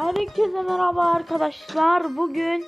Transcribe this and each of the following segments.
Herkese merhaba arkadaşlar. Bugün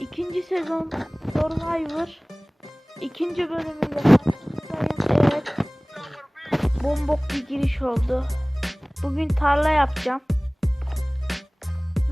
ikinci sezon Survivor ikinci bölümüyle karşınızdayım. Evet. Bombok bir giriş oldu. Bugün tarla yapacağım.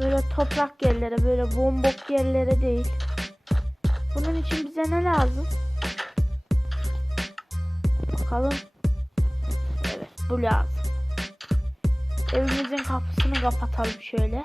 Böyle toprak yerlere, böyle bombok yerlere değil. Bunun için bize ne lazım? Bakalım. Evet, bu lazım. Evimizin kapısını kapatalım şöyle.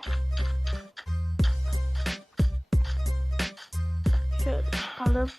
Şöyle bakalım.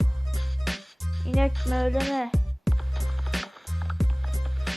İnek mi öyle mi?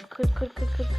Kır kır kır kır kır.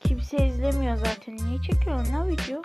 Kimse izlemiyor zaten. Niye çekiyorsun lan video?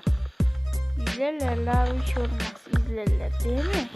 İzlerler la hiç olmaz. İzlerler değil mi?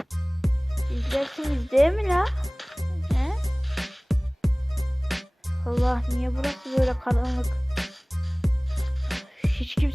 İzlersiniz değil mi la? Allah niye burası böyle karanlık?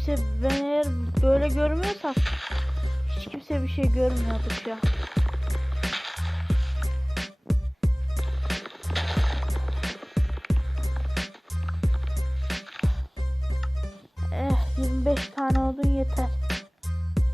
Kimse ben eğer böyle görmüyorsam hiç kimse bir şey görmüyordu an. Eh 25 tane odun yeter.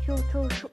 Çuv çuv çuv.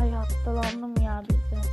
Ay hastalandım ya bizde.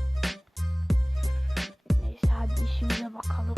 Neyse hadi işimize bakalım.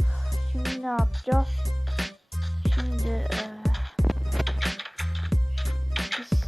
Şimdi ne yapacağız? Şimdi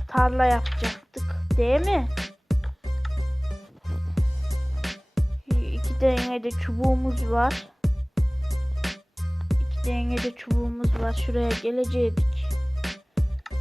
tarla yapacaktık değil mi? İki tane de çubuğumuz var. İki tane de çubuğumuz var. Şuraya gelecektik.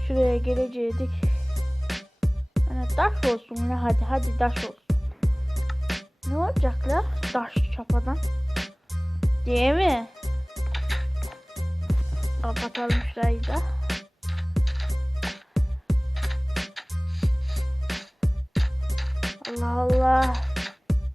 Şuraya gelecektik. Yani taş olsun la hadi hadi taş olsun. Ne olacak la taş çapadan? Değil mi? Kapatalım şurayı da. Allah Allah.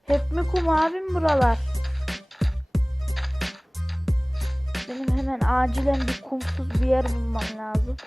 Hep mi kum abim buralar? Benim hemen acilen bir kumsuz bir yer bulmam lazım.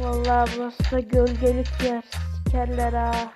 Vallahi burası da gölgelik yer. Sikerler ha.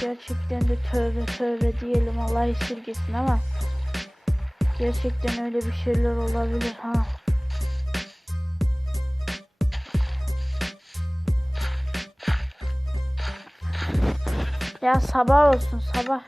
Gerçekten de tövbe tövbe diyelim Allah esirgesin ama gerçekten öyle bir şeyler olabilir ha. Ya sabah olsun sabah.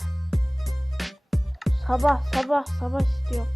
Sabah sabah sabah istiyorum.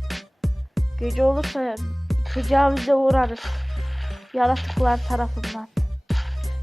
Gece olursa tecavüze uğrarız. Yaratıklar tarafından.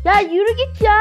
Ya yürü git ya.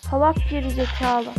Salak geri zekalı.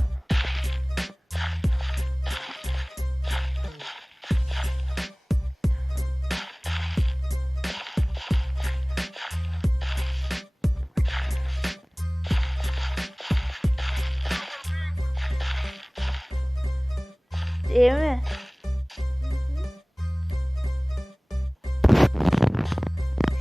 Değil mi?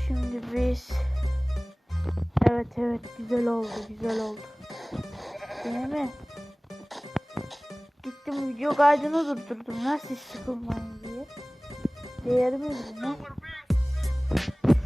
Şimdi biz Evet evet güzel oldu güzel oldu. Değil mi? Gittim video kaydını durdurdum siz sıkılmayın diye. Değer mi bu ne?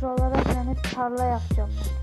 Şuralara ben hep tarla yapacağım ben.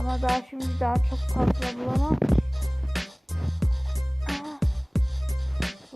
Ama daha şimdi daha çok fazla bulamam.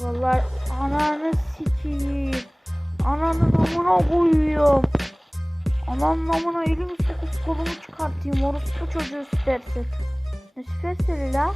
Vallahi ananı sikeyim. Ananın amına koyuyorum. Ananın amına elimi sokup kolumu çıkartayım. Orospu çocuğu istersin. Ne la?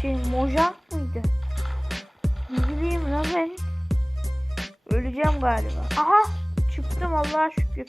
Şey mojang mıydı? Ne bileyim la ben. Öleceğim galiba. Aha çıktım Allah'a şükür.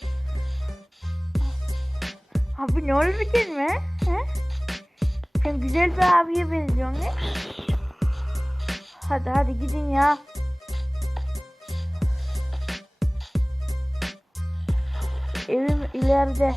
Abi ne oldu kendime? He? Sen güzel bir abiye benziyorsun ne? Hadi hadi gidin ya. Evim ileride.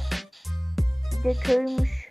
Bir de köymüş.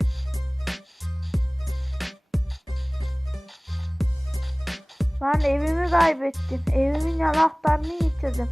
Lan evimi kaybettim. Evimin anahtarını yitirdim.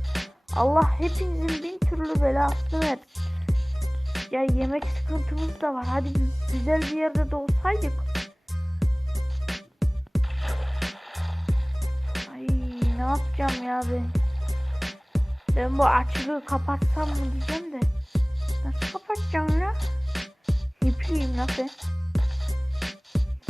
Allah hepinizin bin türlü belasını versin. Ya yemek sıkıntımız da var. Hadi gü- güzel bir yerde de olsaydık. Ne yapacağım ya ben? Ben bu açlığı kapatsam mı diyeceğim de. Nasıl kapatacağım ya? Hipliyim ben.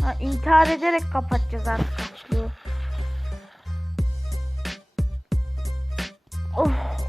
Ha, intihar ederek kapatacağız artık açlığı.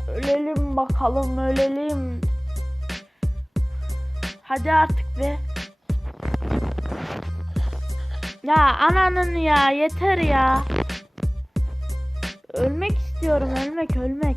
Ölelim bakalım ölelim. Hadi artık be. Ya ananın ya yeter ya. Ölmek istiyorum ölmek ölmek.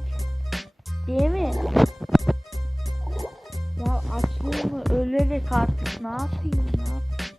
Değil mi? Ya açlayayım mı ölerek artık ne yapayım ne yapayım.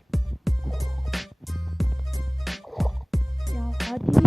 Ya hadi.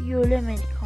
Bir ölemedik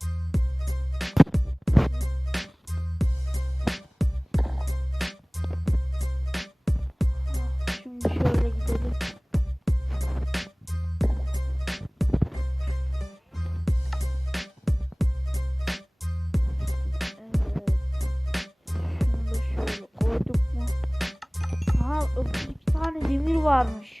varmış.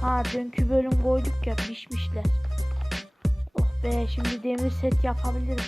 Ha dünkü bölüm koyduk ya pişmişler. Oh be şimdi demir set yapabilirim.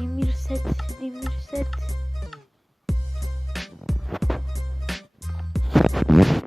Demir set, demir set.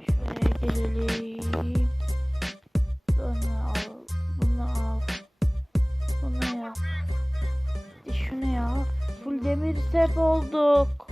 Şuraya gelelim. Bunu al, bunu al. Bunu yap. E şunu yap. Full demir set olduk.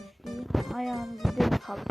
Güçlüyüm. Ayağınızı denk alın.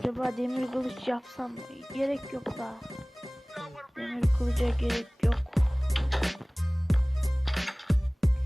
Acaba demir kılıç yapsam? Gerek yok daha. Demir kılıca gerek yok.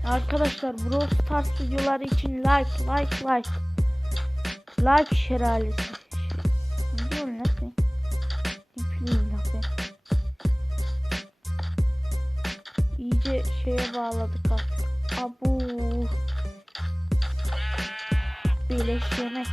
Arkadaşlar Brawl Stars videoları için like like like. Like şelalesi. Ne diyorsun lan sen? İyice şeye bağladık artık. Abu. Beleş yemek.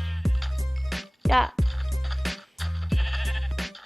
Ya.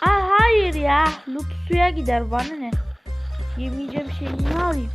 Aa, hayır ya. Loot suya gider bana ne? Yemeyeceğim şey ne alayım?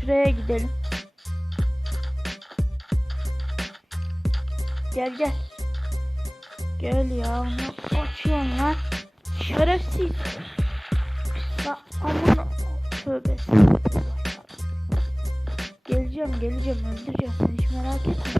Şuraya gidelim. Gel gel. Gel ya. Ne açıyorsun lan? Şerefsiz. La amına. Tövbe. Geleceğim geleceğim öldüreceğim sen hiç merak etme.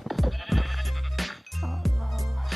Allah Allah.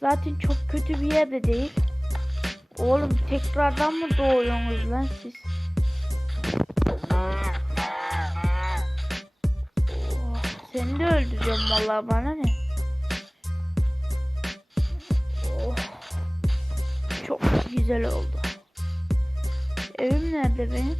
Zaten çok kötü bir yerde değil. Oğlum tekrardan mı doğuyorsunuz lan siz? Oh, seni de öldüreceğim vallahi bana ne? Oh, çok güzel oldu. Evim nerede benim?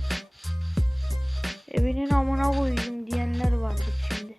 Evinin amına koyayım diyenler vardı şimdi.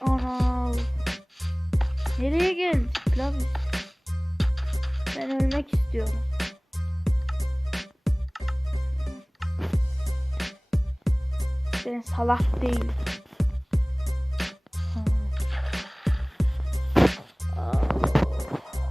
Ana. Nereye geldik lan? Ben ölmek istiyorum. Ben salak değilim.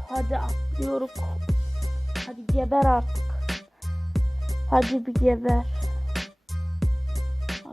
Hadi atlıyorum. Hadi geber artık. Hadi bir geber.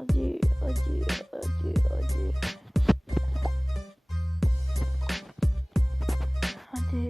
Hadi, hadi, hadi, hadi. Hadi.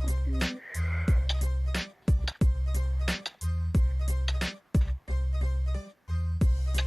Hadi.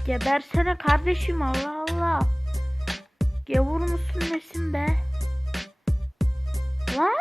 Gebersene kardeşim Allah Allah. Gevur musun nesin be? Lan?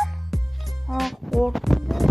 Ha korktum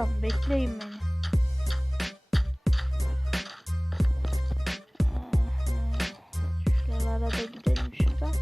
geliyorum bekleyin beni. Şuralara da gidelim şuradan.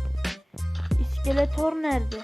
İskeletor nerede?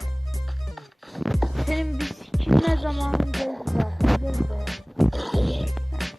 Senin bir sikilme zamanın geldi zaten. Gel be.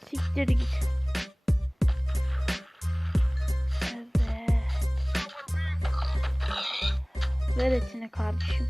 Siktir git. Evet. Ver etini kardeşim.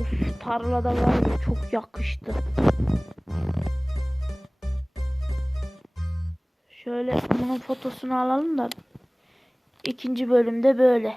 Of tarlada var ya çok yakıştı. Şöyle bunun fotosunu alalım da ikinci bölümde böyle.